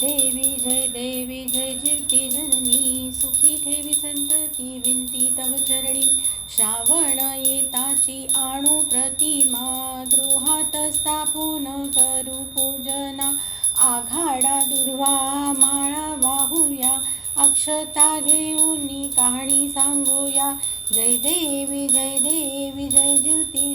देवी जय देवी जय जीवती जननी सुखी ठेवी संतती विनती तव चरणी. श्रावण येताची आणू प्रतिमा गृहात स्थापून करू पूजना. आघाडा दुर्वा माळा वाहूया अक्षता घेऊन कहाणी सांगूया. जय देवी जय देवी जय ज्योती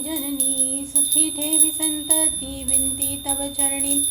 जननी सुखी ठेवी संतती विनती तव चरणी.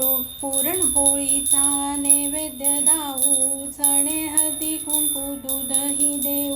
पुरणपोळीचा नैवेद्य दाऊ चणे हळदी कुंकू दूधही देऊ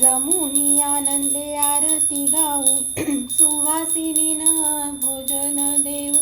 जमुनी आनंदे आरती गाऊ सुवासिनीन भोजन देऊ.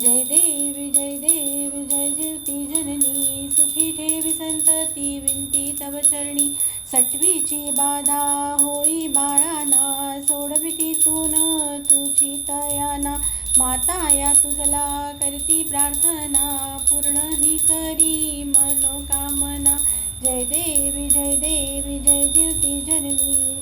जय देव जय देव जय ज्योती जननी सुखी ठेवी संतती विनती तव चरणी. सटवीची बाधा होई बाळाना सोडविती तून तुझी तयाना माता या तुझला करती प्रार्थना पूर्ण ही करी मनोकामना. जय देवी जय देवी जय ज्योती जननी.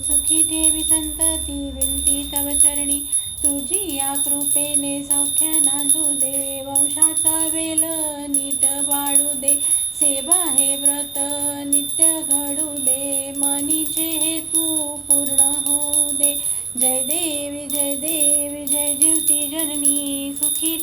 सुखी ठेवी संतती विनती तव चरणी. तुझी या कृपेने सौख्य नांदू दे. वंशाचा वेल नीट वाढू दे. सेवा हे व्रत नित्य घडू दे. मनीचे हेतू पूर्ण होऊ दे. जय देवी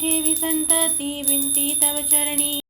देवी जय ज्योती जननी सुखी